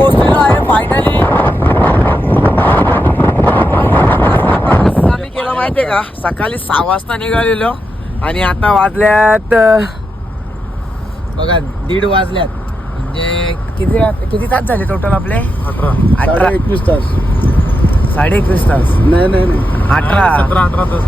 पोहोचलेलो आहे फायनली आम्ही केलं माहितीये का? सकाळी सहा वाजता निघालेलो आणि आता वाजल्यात बघा दीड वाजल्यात. म्हणजे किती किती तास झाले टोटल आपले? अठरा. अठरा. एकवीस तास. साडे एकवीस तास. नाही नाही नाही. अठरा. अठरा तास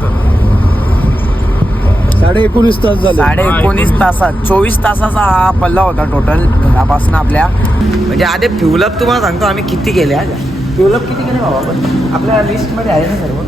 साडे एकोणीस तास झाले. साडे एकोणीस तासात. चोवीस तासाचा हा पल्ला होता टोटल घरापासून आपल्या. म्हणजे आधी फ्युलअप तुम्हाला सांगतो आम्ही किती केले आज फ्युलअप किती केले बाबा आपण? आपल्या लिस्टमध्ये आहे ना सर्व.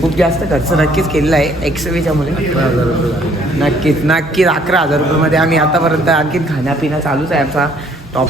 खूप जास्त खर्च नक्कीच केलेला आहे. एक्सवीच्या मुले नक्कीच नक्कीच अकरा हजार रुपयामध्ये आम्ही आतापर्यंत आणखी खाण्यापिणं चालूच आहे आमचा. टॉप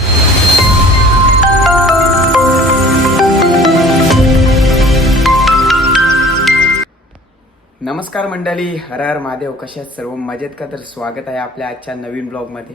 नमस्कार मंडळी हर हर महादेव कशा सर्व? मजेत का? तर स्वागत आहे आपल्या आजच्या नवीन ब्लॉगमध्ये.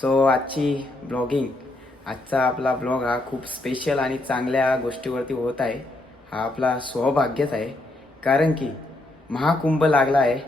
सो आजची ब्लॉगिंग आजचा आपला ब्लॉग हा खूप स्पेशल आणि चांगल्या गोष्टीवरती होत आहे. हा आपला सौभाग्यच आहे. कारण की महाकुंभ लागला आहे.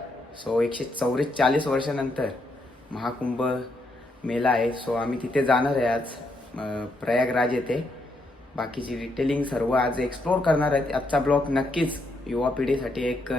सो एकशे चौवेचाळीस वर्षानंतर महाकुंभ मेला आहे. सो आम्ही तिथे जाणार आहे आज. प्रयागराज येथे. बाकीची डिटेलिंग सर्व आज एक्सप्लोर करणार आहेत. आजचा ब्लॉग नक्कीच युवा पिढीसाठी एक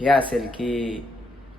हे असेल की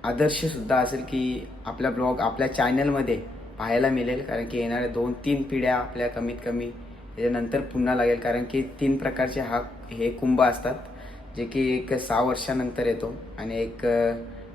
आदर्शसुद्धा असेल की आपला ब्लॉग आपल्या चॅनलमध्ये पाहायला मिळेल कारण की येणाऱ्या दोन तीन पिढ्या आपल्या कमीत कमी त्याच्यानंतर पुन्हा लागेल कारण की तीन प्रकारचे हा हे कुंभ असतात जे की एक सहा वर्षानंतर येतो आणि एक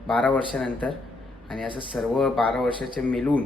बारा वर्षानंतर. आणि असं सर्व बारा वर्षाचे मिळून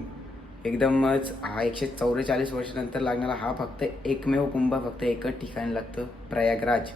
एकदमच हा एकशे चौवेचाळीस वर्षानंतर लागणारा हा फक्त एकमेव कुंभ फक्त एकच ठिकाणी लागतं प्रयागराज.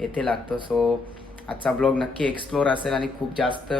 येथे लागतं. सो आजचा ब्लॉग नक्की एक्सप्लोर असेल आणि खूप जास्त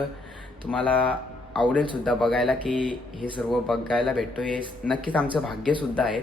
तुम्हाला आवडेल सुद्धा बघायला की हे सर्व बघायला भेटतो हे नक्कीच आमचं भाग्यसुद्धा आहे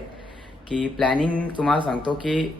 की प्लॅनिंग तुम्हाला सांगतो की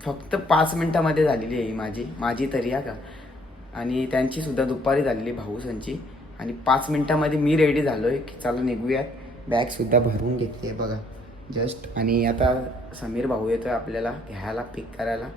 फक्त पाच मिनटामध्ये झालेली आहे ही माझी. माझी तरी हा का? आणि त्यांची सुद्धा दुपारी झालेली भाऊसांची आणि पाच मिनटामध्ये मी रेडी झालो आहे की चला निघूयात. बॅगसुद्धा भरून घेतली आहे बघा. जस्ट आणि आता समीर भाऊ येतो आहे आपल्याला घ्यायला पिक करायला.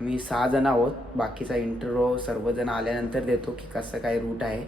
मी सहा जण आहोत. बाकीचा इंटरव्ह्यू सर्वजण आल्यानंतर देतो की कसं काय रूट आहे.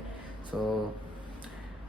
सो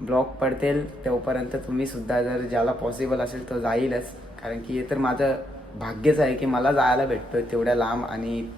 ब्लॉग पडतेल तेव्हापर्यंत तुम्ही सुद्धा जर ज्याला पॉसिबल असेल तर जाईलच. कारण की हे तर माझं भाग्यच आहे की मला जायला भेटतं तेवढ्या लांब आणि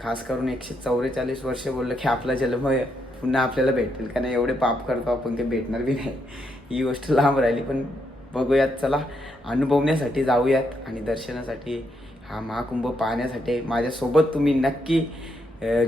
खास करून एकशे चौवेचाळीस वर्ष बोललं की आपला जन्म पुन्हा आपल्याला भेटेल. कारण एवढे पाप करतो आपण ते भेटणार बी नाही. ही गोष्ट लांब राहिली. पण बघूयात चला अनुभवण्यासाठी जाऊयात आणि दर्शनासाठी हा महाकुंभ पाहण्यासाठी माझ्यासोबत तुम्ही नक्की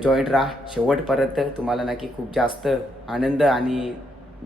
जॉईंट राहा. शेवटपर्यंत तुम्हाला नक्की खूप जास्त आनंद आणि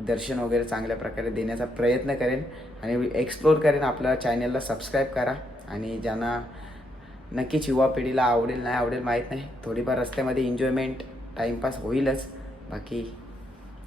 दर्शन वगैरे चांगल्या प्रकारे देण्याचा प्रयत्न करेन आणि एक्सप्लोर करेन. आपल्या चॅनलला सबस्क्राईब करा आणि ज्यांना नक्कीच युवा पिढीला आवडेल नाही आवडेल माहीत नाही थोडीफार रस्त्यामध्ये एन्जॉयमेंट टाईमपास होईलच. बाकी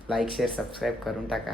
लाईक शेअर सबस्क्राईब करून टाका.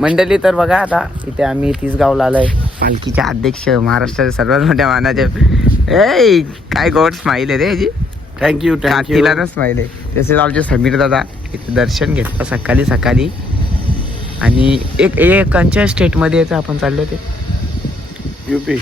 मंडळी तर बघा आता इथे आम्ही तिसगावला आलोय. पालखीचे अध्यक्ष महाराष्ट्राचे सर्वात मोठ्या मानाचे. ए काय गोड स्माईल आहे रे याची. थँक्यू तिला ना स्माईल आहे. तसेच आमचे समीर दादा इथे दर्शन घेतलं सकाळी सकाळी. आणि एक एक कोणत्या स्टेटमध्ये येतं आपण चाललो ते युपी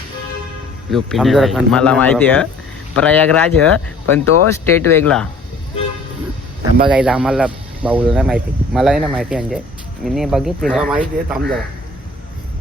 युपी मला माहिती मला आहे प्रयागराज पण तो स्टेट वेगळा. थांबा काही आम्हाला भाऊला नाही माहिती. मलाही नाही माहिती म्हणजे. मी नाही मला बघितलेलं माहिती आहे थांब जरा.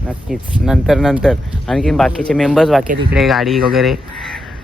नक्कीच. नंतर नंतर. आणखी बाकीचे मेंबर्स बाकी आहेत इकडे गाडी वगैरे.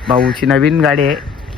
भाऊची नवीन गाडी आहे.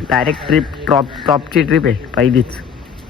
डायरेक्ट ट्रिप टॉप टॉपची ट्रिप आहे पहिलीच.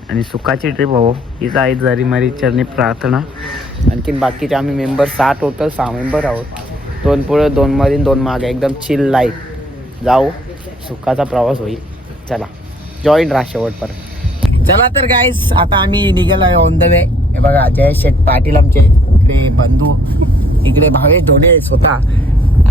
आणि सुखाची ट्रिप हो हीच आहे जरी मरी चरणी प्रार्थना. आणखीन बाकीचे आम्ही मेंबर सहा टोटल सहा मेंबर आहोत. दोन पुढं दोन मध्ये दोन मागे. एकदम चिल लाईफ जाऊ. सुखाचा प्रवास होईल. चला. जॉईन राहा शेवटपर्यंत चला तर गाईस आता आम्ही निघालो आहे ऑन द वे हे बघा जय शेठ पाटील आमचे. इकडे बंधू इकडे भावेश ढोले स्वतः.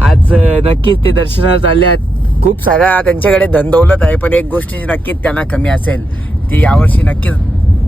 आज नक्कीच ते दर्शनाला चालले आहेत. खूप साऱ्या त्यांच्याकडे धनदौलत आहे पण एक गोष्टी नक्कीच त्यांना कमी असेल ती यावर्षी नक्कीच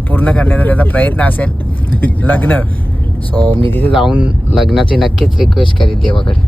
पूर्ण करण्याचा त्याचा प्रयत्न असेल लग्न. सो मी तिथे जाऊन लग्नाची नक्कीच रिक्वेस्ट करेन देवाकडे.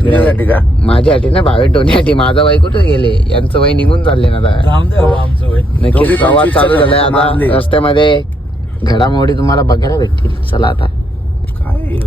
तुझ्यासाठी का? माझ्यासाठी ना भावेश ढोण्यासाठी माझा बाई कुठे गेले? यांचं वय निघून चालले ना आता. नक्कीच प्रवास चालू झालाय. आता. रस्त्यामध्ये घडामोडी तुम्हाला बघायला भेटतील. चला आता. काय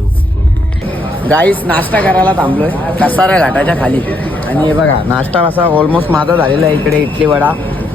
गाईस नाश्ता करायला थांबलोय. कसारा घाटाच्या खाली. आणि हे बघा नाश्ता असा ऑलमोस्ट माझा झालेला आहे. इकडे इडली वडा.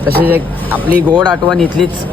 तसेच एक आपली गोड आठवण इथलीच.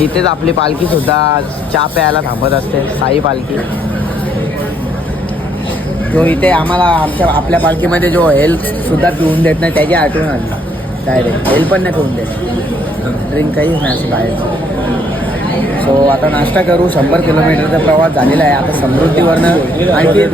इथेच आपली पालखी सुद्धा चहा प्यायला थांबत असते. साई पालखी. जो इथे आम्हाला आमच्या आपल्या पालखीमध्ये जो हेल्थ सुद्धा पिऊन देत नाही त्याची आठवण आली. डायरेक्ट हेल्थ पण नाही पिऊन देत. ड्रिंक काहीच नाही असं बाहेर सो आता नाश्ता करू शंभर किलोमीटरचा प्रवास झालेला आहे. आता समृद्धीवरनं आणखी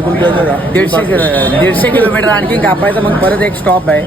दीडशे किलो दीडशे किलोमीटर आणखी कापायचं मग परत एक स्टॉप आहे.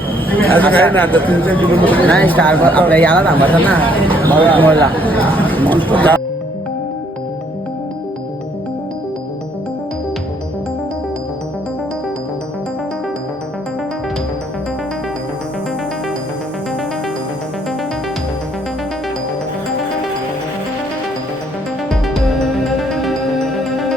नाही स्टार आपल्या याला थांबायचं ना मॉलला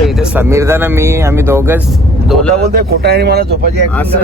हा इथे समीरदा ना मी आम्ही दोघच. डोला बोलतोय खोटा आणि मला झोपायची असं.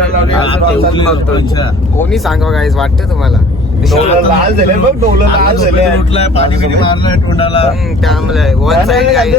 कोणी सांगा गाईज वाटतं तुम्हाला? डोलं लाल झाले बघ डोलं लाल झाले पाणी बिणी मारलंय तोंडाला. हम्म, त्यामुळे. वन साइड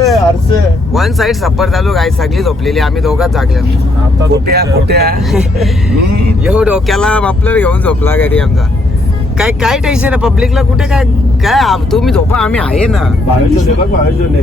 वन साइड सफर चालू गाईज सगळी झोपलेली आम्ही दोघात जागलो. कुठ्या कुठ्या येऊ डोक्याला मफलर घेऊन झोपला घरी आमचा. काय काय टेन्शन आहे? पब्लिकला कुठे काय काय आम- तुम्ही झोपा आम्ही आहे ना.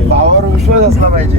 भावावर विश्वास असला पाहिजे.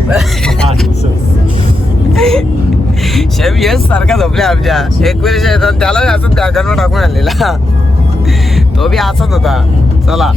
शेफ येस सारखा झोपल्या आमच्या. एक वेळेस येतात त्याला असं गार्डनवर टाकून आणलेला. तो बी असाच होता. चला.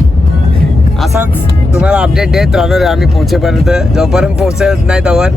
असाच तुम्हाला अपडेट देत राहणार आहे आम्ही पोहोचेपर्यंत. जोपर्यंत पोहोचत नाही तोवर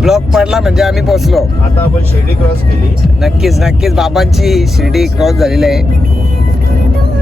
ब्लॉक पडला म्हणजे आम्ही पोहोचलो. आता आपण शिर्डी क्रॉस केली. नक्कीच नक्कीच. बाबांची शिर्डी क्रॉस झालेली आहे.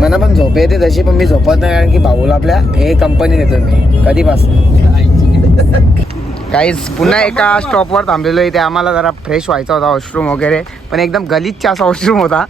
मला पण झोप येते तशी पण मी झोपत नाही कारण की भाऊला आपल्या हे कंपनी देतो मी कधीपासून? काहीच पुन्हा एका स्टॉपवर थांबलेलो इथे. आम्हाला जरा फ्रेश व्हायचा होता वॉशरूम वगैरे पण एकदम गलितचा असा वॉशरूम होता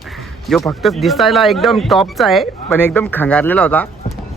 जो फक्त दिसायला एकदम टॉपचा आहे पण एकदम खंगारलेला होता.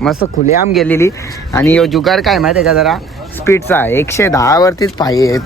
मस्त खुलेआम गेलेली. आणि यो जुगार काय माहिती आहे का जरा? स्पीडचा आहे. एकशे दहावरतीच पाहिजे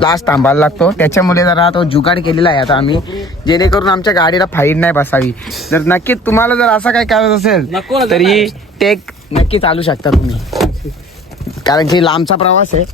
लास्ट थांबायला लागतो. त्याच्यामुळे जरा तो जुगाड केलेला आहे आता आम्ही. जेणेकरून आमच्या गाडीला फाईन नाही बसावी. जर नक्कीच तुम्हाला जर असं काय करायचं असेल तर ही टेक नक्की चालू शकता तुम्ही. कारण की लांबचा प्रवास आहे.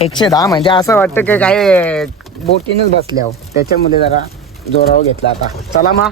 एकशे दहा म्हणजे असं वाटतं की काय बोटीनच बसल्या हो त्याच्यामुळे जरा जोरावर घेतला आता. चला मग.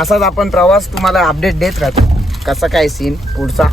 असाच आपण प्रवास तुम्हाला अपडेट देत राहतो. कसा काय सीन पुढचा.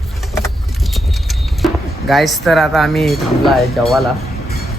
गाईस तर आता आम्ही थांबला आहे जेवाला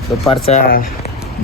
दुपारचा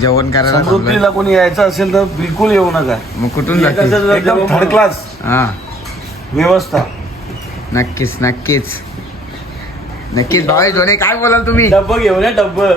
जेवण करायला थांबलोय. समृद्धीला कोणी यायचं असेल तर बिलकुल येऊ नका. मग कुठून जाते एकदम थर्ड क्लास हा. व्यवस्था. नक्कीच नक्कीच. नक्कीच भावेश धोने काय बोलाल तुम्ही? डब्बा घेऊन या डब्बा.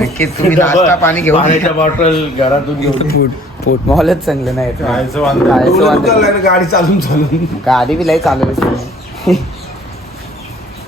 नक्कीच तुम्ही नाश्ता पाणी घेऊन बॉटल घरातून घेऊन फूड फूड मॉलच चांगलं नाही. गाडी चालून चालून. गाडी बी लई चालवली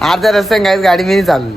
अर्ध्या रस्त्याने गाडी गाडी मी नाही चालवली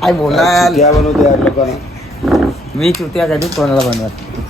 काय बोलणार क्या बनवते यार लोकांना. मी चुत्या कधी कोणाला बनवत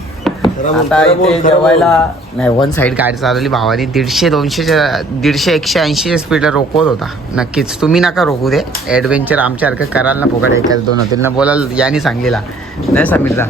बोल, आता बोल, इथे जेवायला नाही वन साईड गाडी चालवली भावानी. दीडशे दोनशेच्या दीडशे एकशे ऐंशीच्या स्पीडला रोखवत होता. नक्कीच. तुम्ही नका रोखू दे. ॲडव्हेंचर आमच्यासारखं कराल ना फुकट एकाच दोन होतील. ना बोलाल यांनी सांगलेला. नाही समीरदा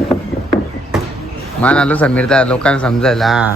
मान आलो समीरदा लोकांना समजेल हा.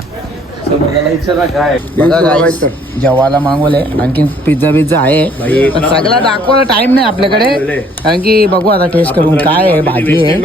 जेवायला मागवले आणखी पिझ्झा बिझ्झा आहे. पण सगळा दाखवायला टाइम नाही आपल्याकडे. कारण की बघू आता टेस्ट करून काय आहे भाजी आहे.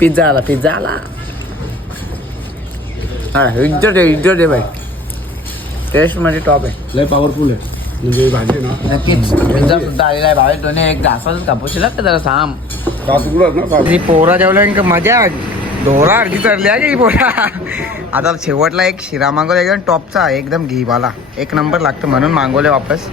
पिझ्झा आला पिझ्झा आला. हा इज्जत आहे इज्जत आहे भाई टेस्टमध्ये टॉप आहे. लय पॉवरफुल आहे. म्हणजे भाजी ना. नक्कीच. पिझ्झा सुद्धा आलेला आहे भावे. दोन्ही एक घासाच कापूशीला का जरा थांब. पोरा जेवल्या का मजा दोरा अर्धी चढली आहे की पोरा आता शेवटला एक शिरा मागवला एकदम टॉपचा एकदम घीवाला. एक नंबर लागतो म्हणून मागवले वापस.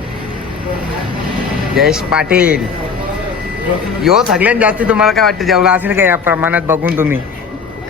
जयेश पाटील. यो सगळ्यात जास्त तुम्हाला काय वाटतं? जेवढा असेल का या प्रमाणात बघून तुम्ही?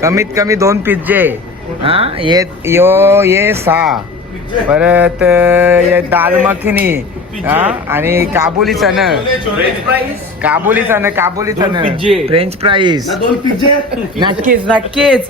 कमीत कमी दोन पिझ्झे. हा? ये यो ये सहा परत दाल मखनी हा आणि काबुली चण. काबुली चण काबुली चण. French fries. दोन पिझ्झे? नक्कीच नक्कीच.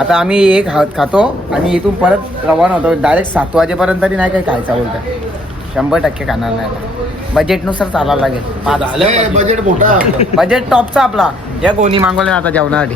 आता आम्ही एक हात खातो आणि इथून परत रवाना होतो. डायरेक्ट सात वाजेपर्यंत तरी नाही काही खायचं बोलतात शंभर टक्के खाणार नाही बजेटनुसार चालायला लागेल. बजेट मोठा आहे आपलं. बजेट टॉपचा आपला. या कोणी मागवले आता जेवणासाठी.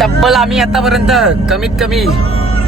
तब्बल आम्ही आतापर्यंत कमीत कमी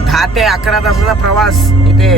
दहा ते अकरा तासाचा प्रवास इथे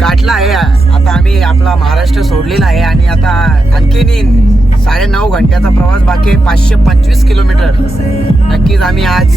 गाठला आहे. आता आम्ही आपला महाराष्ट्र सोडलेला आहे आणि आता आणखीन साडे नऊ घंट्याचा प्रवास बाकी आहे. पाचशे पंचवीस किलोमीटर. नक्कीच आम्ही आज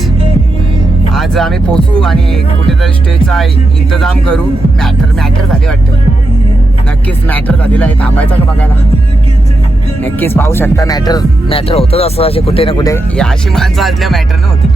आज आम्ही पोचू आणि कुठेतरी स्टेचा इंतजाम करू. मॅटर मॅटर झाली वाटतं. नक्कीच मॅटर झालेला आहे. थांबायचं का बघायला? नक्कीच पाहू शकता मॅटर मॅटर होतच असं असे कुठे ना कुठे. या अशी माणसं असल्या मॅटर न होती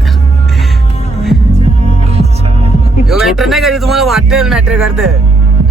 मॅटर नाही कधी तुम्हाला वाटेल मॅटर करत.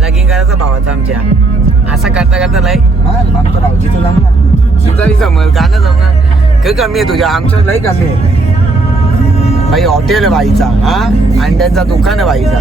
लगीन करायचं भावाचं आमच्या. असं करता करता लय आमच्या भाऊजीचं जमणार तुझाही जमल गाणं जमणार. काही कमी आहे तुझ्या? आमचं लय कमी आहे. भाई हॉटेल आहे बाईचा. हा? अंड्यांचा दुकान आहे बाईचा.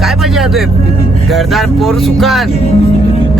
काय पाहिजे आता? ते घरदार पोर सुकान.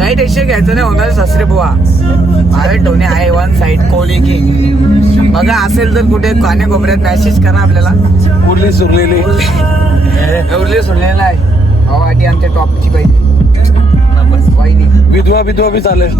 काही टेन्शन घ्यायचं नाही होणार ससरे बुवा. माझे टोने आहे वन साईड कोली किंग बघा असेल तर कुठे कान्या कोपऱ्यात मेसेज करा आपल्याला. कुर्ली सुरलेली. एवढले सोडलेला आहे. भाऊ आधी आमच्या टॉपची पाहिजे. विधवा विधवा भी चालेल.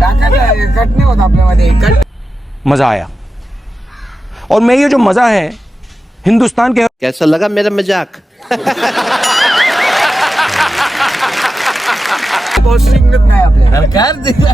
टाकायचं कट नाही होत आपल्यामध्ये. कट मज़ा आया. और मैं ये जो मज़ा है हिंदुस्तान के कैसा लगा मेरा मज़ाक? पौष्टिकच नाही आपल्याला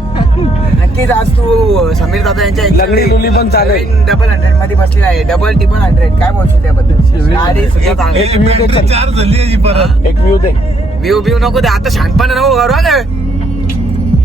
नक्कीच आज तू समीर दादा यांच्या लंगडी लुली पण चालेल. डबल हंड्रेडमध्ये बसलेला आहे. डबल टिबल हंड्रेड काय बोलशील त्याबद्दल? गाडी सुद्धा चांगली. एक व्ह्यू दे. चार झाली आहे परत. एक व्ह्यू दे. व्ह्यू व्ह्यू नको ते आता शांतपणे नको करू हा काय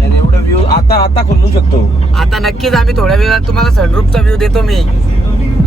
यार एवढा व्ह्यू आता आता खोलू शकतो. आता नक्कीच आम्ही थोड्या वेळात तुम्हाला सनरूपचा व्ह्यू देतो मी.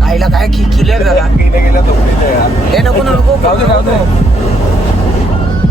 आईला काय क्लिअर झाला. गेल्या गेल्या झोपडीत आहे. हे नको ना नको. जाऊ दे, जाऊ दे.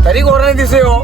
तरी गोरा दिसे हो.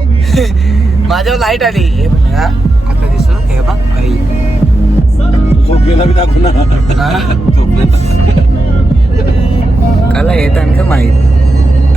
माझ्यावर लाइट आली. हे बघ आता दिसलं. हे बघ आई. झोपलेला बी दाखवू ना? झोपलेला काला येत का माहीत?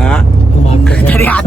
हा? तरी हात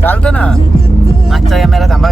चालतो ना. मागचा कॅमेरा थांबा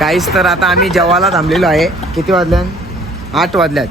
काहीच तर आता आम्ही जेवायला थांबलेलो आहे. किती वाजल्यात? आठ वाजल्यात.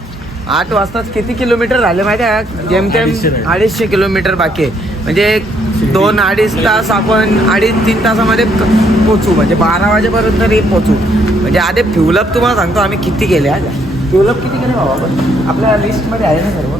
आठ वाजताच किती किलोमीटर झाले माहिती आहे? जेमतेम अडीचशे किलोमीटर बाकी आहे. म्हणजे दोन अडीच तास आपण अडीच तीन तासामध्ये पोचू. म्हणजे बारा वाजेपर्यंत तरी पोचू. म्हणजे आधी फ्युलअप तुम्हाला सांगतो आम्ही किती केले आज फ्युलअप किती केले बाबा आपण? आपल्या लिस्टमध्ये आहे ना सर्व.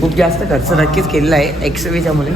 खूप जास्त खर्च नक्कीच केलेला आहे. एक्सवीच्या मुले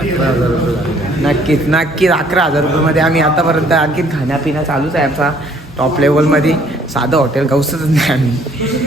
नक्कीच नक्कीच अकरा हजार रुपयामध्ये आम्ही आतापर्यंत आणखीन खाण्यापिण्या चालूच आहे आमचा. टॉप लेवलमध्ये साधं हॉटेल गाऊसच नाही आम्ही.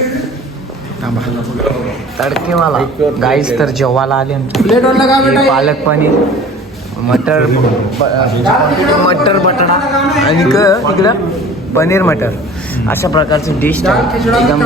थांबा. तडकेवाला. गाईस तर जेवायला आले आमचे. पालक पनीर मटर मटर बटाटा आणि क तिकडं पनीर मटर. अशा प्रकारची डिश आहे. एकदम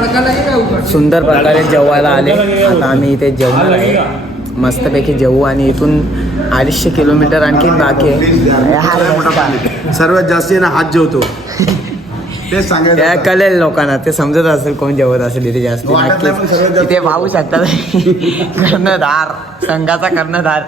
सुंदर प्रकारे जेवायला आले. आता आम्ही इथे जेवणार आहे. मस्तपैकी जेवू आणि इथून अडीचशे किलोमीटर आणखीन बाकी आहे. हा, सर्वात जास्त ना हात जेवतो. त्या सांगायचं कळेल लोकांना ते समजत असेल कोण जेवत असेल इथे जास्त. वाटत नाही पण सर्वात नक्कीच जास्त इथे पाहू शकतात कर्णधार संघाचा कर्णधार.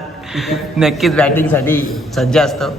नक्कीच बॅटिंगसाठी सज्ज असतो.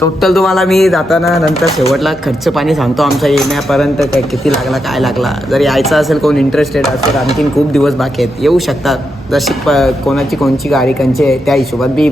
टोटल तुम्हाला मी जाताना नंतर शेवटला खर्च पाणी सांगतो आमच्या येण्यापर्यंत काय किती लागला काय लागला. जर यायचं असेल कोण इंटरेस्टेड असेल आणखीन खूप दिवस बाकी आहेत. येऊ शकतात. जशी प कोणाची कोणची गाडी कंचे आहे त्या हिशोबात बी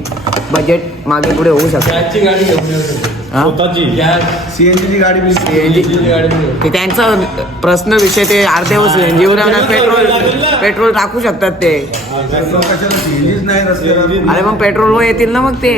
बजेट मागे पुढे होऊ शकतं. हा? सीएनजी गाडी ते त्यांचा प्रश्न विषय ते अर्धे जीवना पेट्रोल पेट्रोल टाकू शकतात ते. कशाला नाही अरे मग पेट्रोल वर येतील ना मग ते.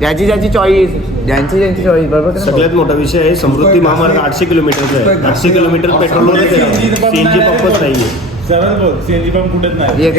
ज्याची ज्याची चॉईस ज्यांची ज्यांची चॉईस बरोबर का? सगळ्यात मोठा विषय आहे समृद्धी महामार्ग आठशे किलोमीटरचा आहे. आठशे किलोमीटर पेट्रोलवरच आहे. सीएनजी पंपच नाहीये.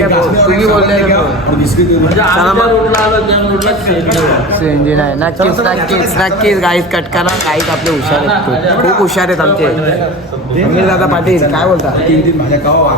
बोल- तुम्ही बोलले सीएनजी नाही नक्कीच नक्कीच नक्कीच गाईत कट करा. गाईत आपले हुशार आहेत खूप. खूप हुशार आहेत आमचे. अमीर दादा पाटील काय बोलता?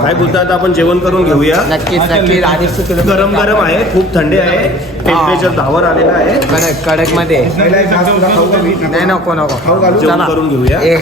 काय बोलतात आपण जेवण करून घेऊया. नक्कीच नक्कीच. किलो गरम गरम आहे. खूप थंडी आहे. टेम्परेचर दहावर आलेलं आहे. कडक कडकमध्ये नाही नको नको जेवण चला. करून घेऊया. ए,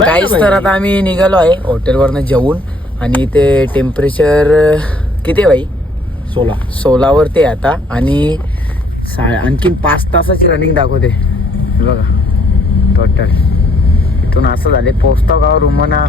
काहीच तर आता आम्ही निघालो आहे हॉटेलवरनं जेवून. आणि ते टेम्परेचर किती आहे भाई सोला सोलावरती आहे आता. आणि सा आणखीन पाच तासाची रनिंग दाखवते. हे बघा. टोटल इथून असं झाले. पोचतो गाव रुमना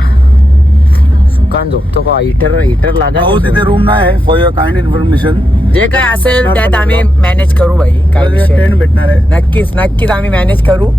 सुकान झोपतो का? हिटर हिटर हो लागा तिथे रूम नाही फॉर युअर काइंड इन्फॉर्मेशन जे काय असेल त्यात आम्ही मॅनेज करू भाई काय नाही. भेटणार आहे. नक्कीच नक्कीच आम्ही मॅनेज करू.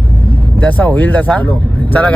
जसा होईल तसा. चला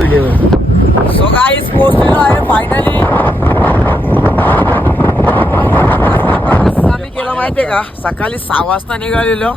गाईस सो गाईस पोहोचलेलो आहे फायनली आम्ही केलं माहितीये का? सकाळी सहा वाजता निघालेलो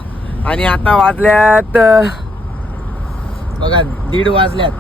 आणि आता वाजल्यात बघा दीड वाजल्यात.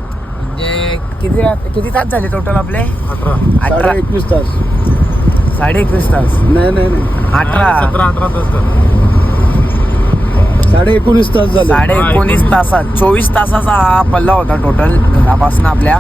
म्हणजे किती किती तास झाले टोटल आपले? अठरा. साडे एकवीस तास. साडे एकवीस तास. नाही नाही नाही. अठरा. साडे एकोणीस तास झाले. साडे एकोणीस तासात. चोवीस तासाचा हा पल्ला होता टोटल घरापासून आपल्या.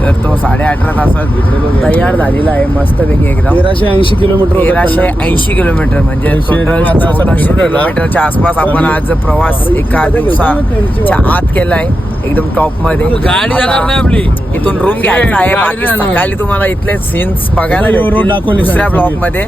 तर तो साडे अठरा तासात तयार झालेला आहे मस्तपैकी एकदम. तेराशे ऐंशी किलोमीटर होतं तेराशे. ऐंशी किलोमीटर म्हणजे टोटल चौदाशे. किलोमीटरच्या आसपास आपण आज प्रवास एका दिवसाच्या आत केलाय. एकदम टॉपमध्ये गाडी जाणार नाही आपली. इथून रूम घ्यायचा आहे बाकी. सकाळी तुम्हाला इथले सीन्स बघायला भेटतील दुसऱ्या. ब्लॉकमध्ये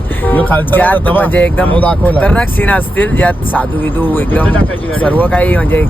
ज्यात. म्हणजे एकदम. खतरनाक सीन असतील ज्यात साधू विधू एकदम सर्व काही म्हणजे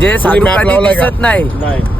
जे साधू कधी? दिसत नाही.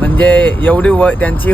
म्हणजे एवढी त्यांची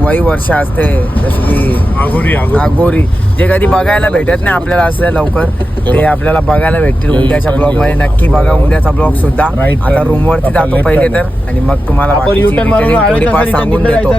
वय वर्ष असते जशी की आगोरी आगोरी। जे कधी बघायला भेटत नाही आपल्याला असं लवकर ते आपल्याला बघायला भेटतील. उद्याच्या ब्लॉगमध्ये नक्की बघा उद्याचा ब्लॉग सुद्धा. आता. रूम वरती जातो पहिले. तर आणि मग तुम्हाला बाकीची detailing थोडीफार सांगून देतो.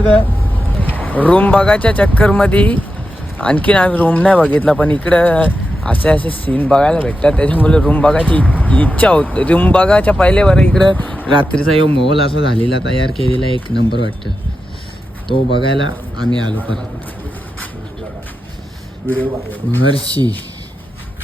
रूम बघायच्या चक्करमध्ये आणखीन आम्ही रूम नाही बघितला पण इकडं असे असे सीन बघायला भेटतात. त्याच्यामुळे रूम बघायची इच्छा होत रूम बघायच्या पहिले बरं इकडं रात्रीचा यो मोहल असा झालेला तयार केलेला एक नंबर वाटतं. तो बघायला आम्ही आलो परत. महर्षी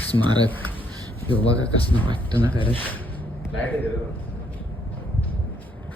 स्मारक. यो बघा कसं वाटतं ना खरं.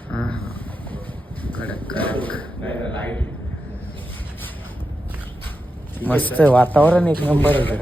हां हां. कडक कडक. मस्त वातावरण एक नंबर आहे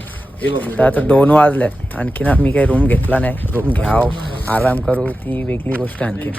तर आता दोन वाजले आणखीन आम्ही काही रूम घेतला नाही. रूम घ्याव. आराम करू. ती वेगळी गोष्ट आणखीन.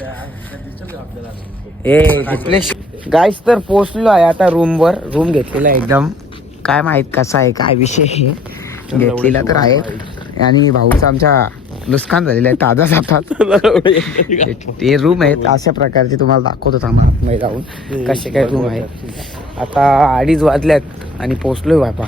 ए रिप्लेश गाईस तर पोचलो आहे आता रूमवर रूम घेतलेला आहे एकदम. काय माहीत कसा आहे काय विषय आहे. घेतलेला तर आहे. आणि भाऊचा आमच्या नुकसान झालेलं आहे ताजा जातात ते रूम आहेत अशा प्रकारचे तुम्हाला दाखवतो थांबा आतमध्ये जाऊन. कसे काय रूम आहेत. आता अडीच वाजल्यात आणि पोचलोय बापा.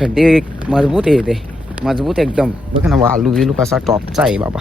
थंडी एक मजबूत आहे इथे. मजबूत एकदम. बघ ना वालू बिलू कसा टॉपचा आहे बाबा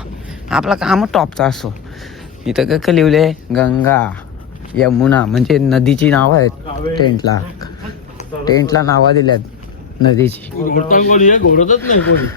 आपला काम टॉपचा असो. इथं काय काय लिहिलंय गंगा. यमुना म्हणजे नदीची नावं आहेत टेंटला. टेंटला नावं दिल्यात नदीची. घोरतच नाही कोणी.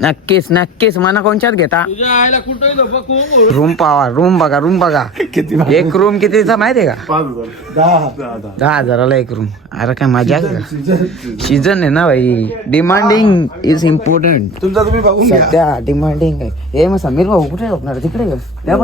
नक्कीच नक्कीच. मना कोणच्यात घेता? रूम पावा रूम बघा रूम बघा. एक रूम कितीचा माहितीये का? दहा हजाराला एक रूम. अरे काय मजा सीझन आहे ना भाई. डिमांडिंग इज इम्पॉर्टंट तुमचा तुम्ही बघून घ्या. सध्या डिमांडिंग आहे. हे मग समीर भाऊ कुठे झोपणार? तिकडे त्या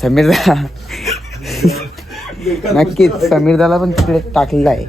समीर नक्कीच. समीरदाला पण तिकडे टाकलेला आहे.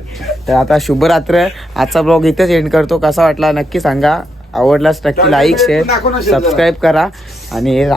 तर आता शुभरात्र. आजचा ब्लॉग इथेच एंड करतो. कसा वाटला नक्की सांगा. आवडलाच नक्की लाईक शेअर सबस्क्राईब करा. आणि हे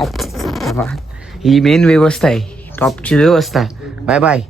ही मेन व्यवस्था आहे. टॉपची व्यवस्था. बाय बाय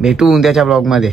भेटू उद्याच्या ब्लॉगमध्ये